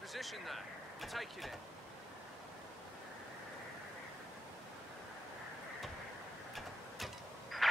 Nice position there. Take you there.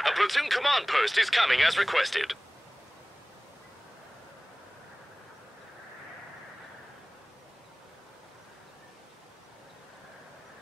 A platoon command post is coming as requested.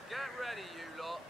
Get ready, you lot.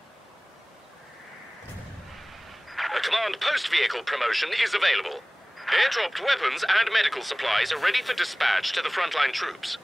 A command post vehicle promotion is available. Airdropped weapons and medical supplies are ready for dispatch to the frontline troops.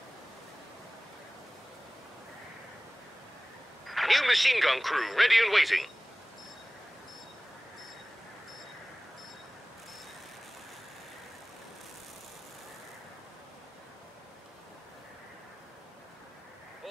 New machine gun crew ready and waiting.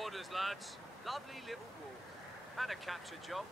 Orders, lads. Lovely little walk. And a capture job.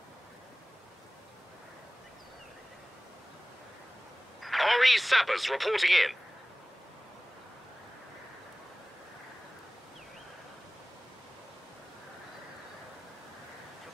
RE sappers reporting in.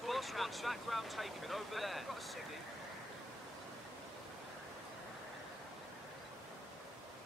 The boss wants that ground taken over there. Got a city.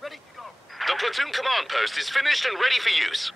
Ready to go. The platoon command post is finished and ready for use.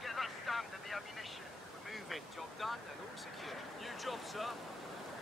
Get that stand and the ammunition. We're moving. Job done and all secure. New job, sir.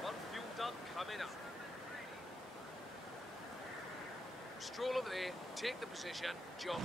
One fuel dump coming up. Stroll over there, take the position, jump.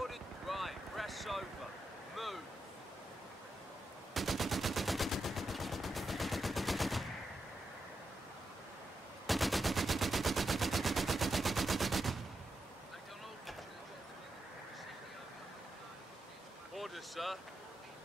Ordered right, press over. Move. Orders, sir.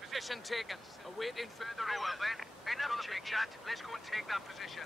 Position taken. Awaiting further Very well orders. then. Enough chit chat. Let's go and take that position.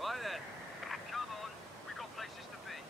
Right then. Come on. We've got places to be.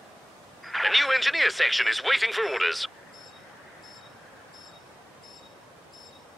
A new engineer section is waiting for orders.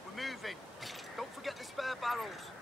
We're moving. Don't forget the spare barrels.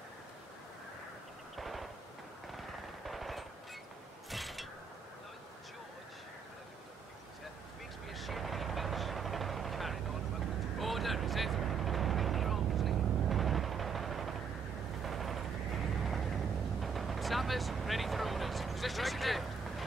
Makes me ashamed of you bunch. Carrying on about the order, is it? Sappers, ready for orders. Positioning.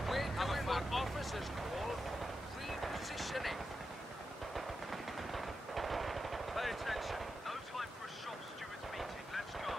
We're doing what officers call repositioning. Pay attention. No time for a shop steward's meeting. Let's go.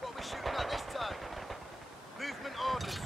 What are we shooting at this time? Movement orders.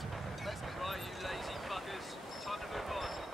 Let's get Right, you lazy fuckers. Time to move on.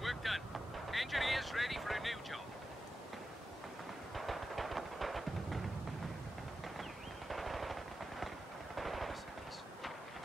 Work done. Engineers ready for a new job.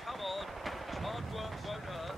Come on. Hard work won't hurt.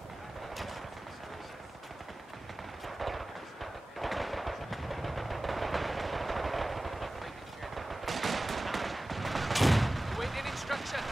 Waiting instruction.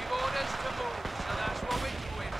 Give orders to move, so that's what we're doing.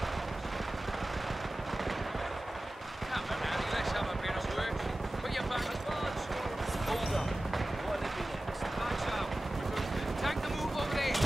Come on, Andy, let's have a bit of work. Put your back advance. Hold up. What'll it be next? Lights out. Take the move over there.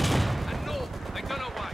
And no, I don't know why.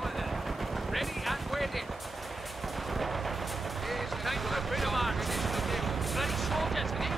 Right then. Ready and waiting. It's time for a bit of action, isn't it? Bloody soldiers, can you?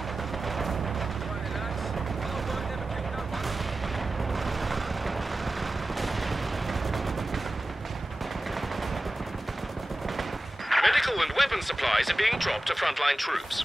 Right then, lads. Well done, never kicked that one. Medical and weapon supplies are being dropped to frontline troops.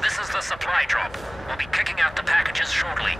This is the supply drop. We'll be kicking out the packages shortly.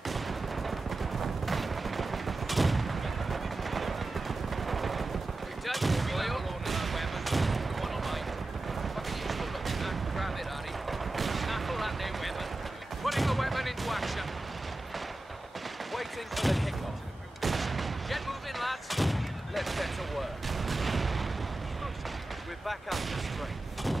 To strength.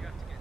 You have to get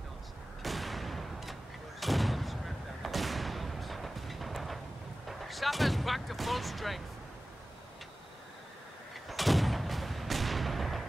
Sappers back to full strength.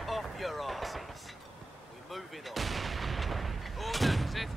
Off your arses. We're moving on. Order, is it?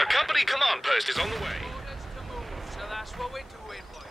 A company command post is on the way. Orders to move, so that's what we're doing, boys.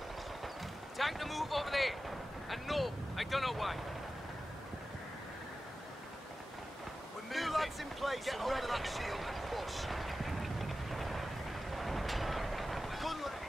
Time to move over there. And no, I don't know why. We're New lads in place. Get hold of that shield and push. Gun ready.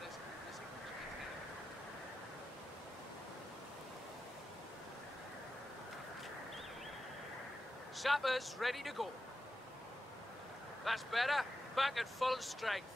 Listen, listen. Sappers ready to go. That's better. Back at full strength.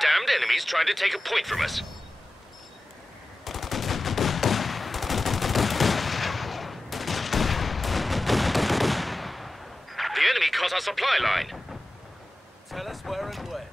Damned enemies trying to take a point from us. The enemy cut our supply line. Tell us where and when.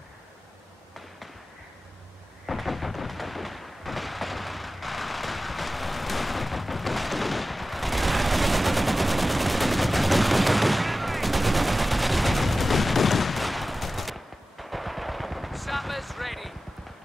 Sappers ready.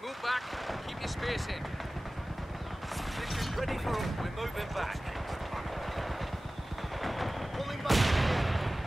Move back. Keep your space in. Ready for... We're moving back. Pulling back.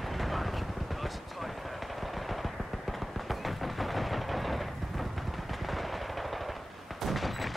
Move back. Nice and tight now.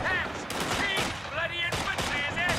Hands! Speed! Bloody infantry, is it?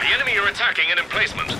The enemy are emplacement.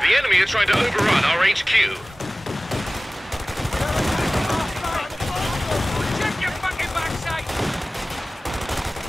The enemy are trying to overrun our HQ. Check your fucking backside!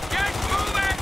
Get moving!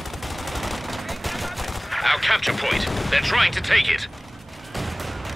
Our capture point. They're trying to take it.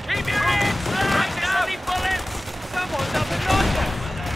Keep your heads! Right down the bullets! Someone doesn't like us!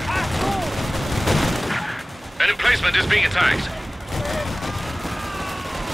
At all! An emplacement is being attacked.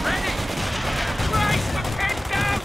Ready! Christ, the pin down!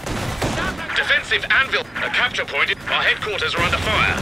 Sappers! Defensive anvil. A capture point. Our headquarters are under fire.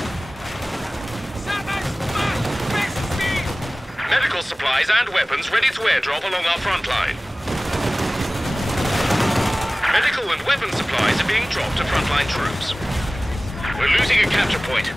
Medical supplies and weapons ready to airdrop along our front line. Medical and weapon supplies are being dropped to frontline troops. We're losing a capture point.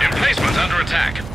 Emplacement under attack.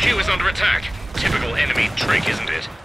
HQ is under attack. Typical enemy trick, isn't it?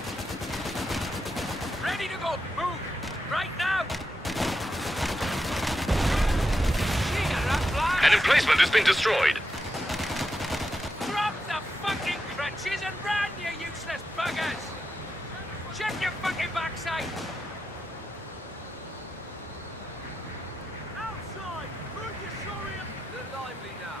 lively now.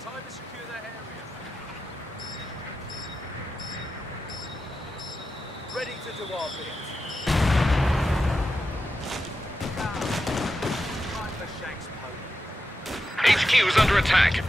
Time to secure that area. Ready to do our bit. HQ is under attack.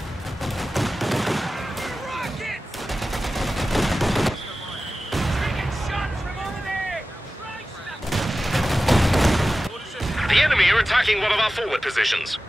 The enemy are attacking one of our forward positions.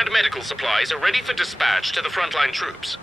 and medical supplies are ready for dispatch to the frontline troops.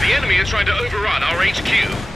The enemy are trying to overrun our HQ.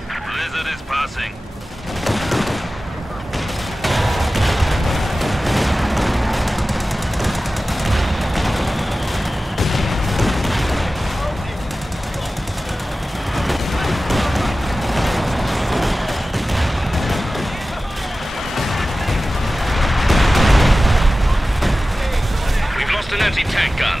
30 tank gun.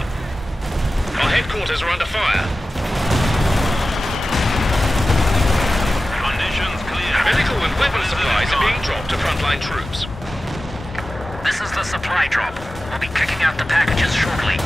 Our headquarters are under fire. Conditions clear. Medical and weapon supplies are being dropped to frontline troops. This is the supply drop. We'll be kicking out the packages shortly.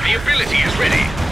The ability is ready.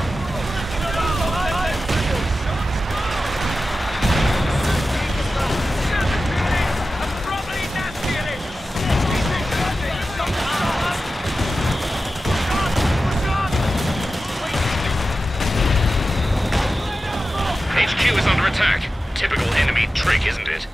isn't it?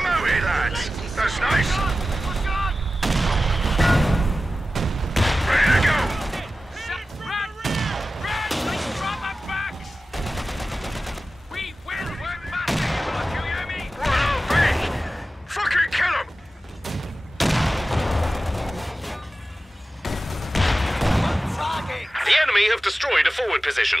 destroyed a forward position.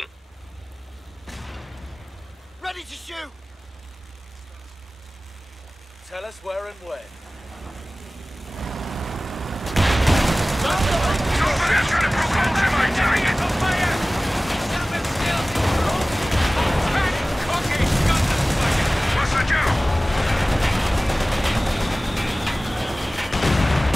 Ready to shoot! Tell us where and when.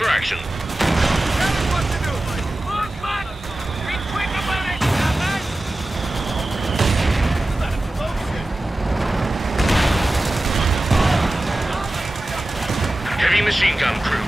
Now for action. Heavy machine gun crew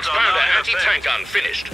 Six-pounder anti-tank gun finished.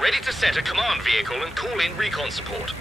Ready to set a command vehicle and call in recon support.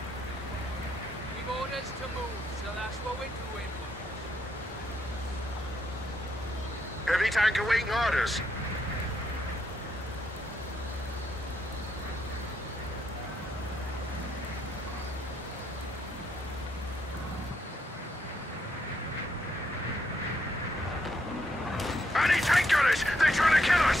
Anti-tank gunners! They're trying to kill us!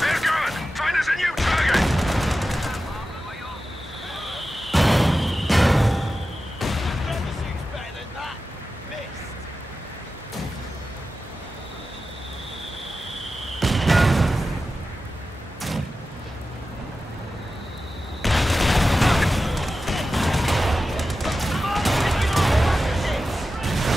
They're gone! Find us a new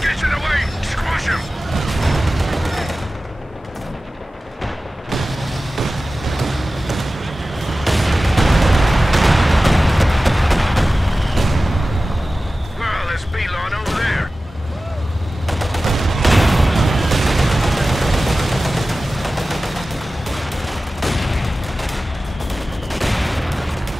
Get in the way! Squash him!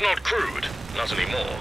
not crude, not anymore.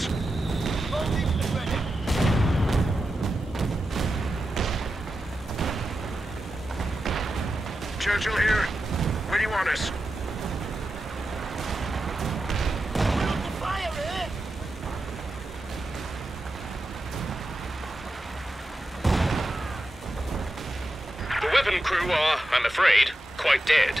seven crew are, I'm afraid, quite dead.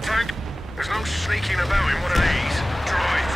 Tank, there's no sneaking about in one of these. Drive.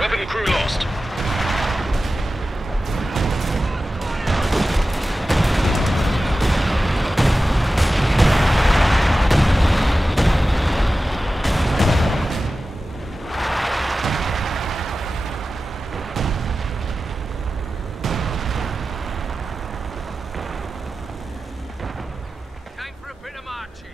Weapon crew lost.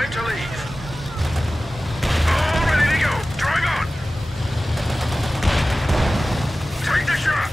Time to leave. All ready to go. Drive on. Take the shot.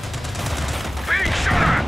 Big shot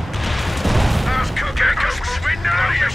Last That's cooking. Go swindle out of your.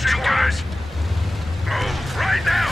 Move right now.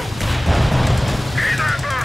Get that.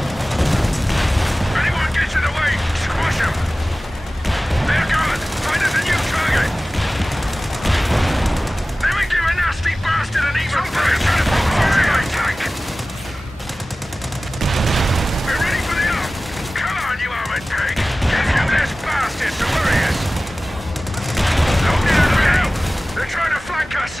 attack us!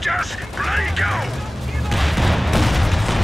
Just bloody go!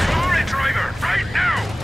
Call driver, right now!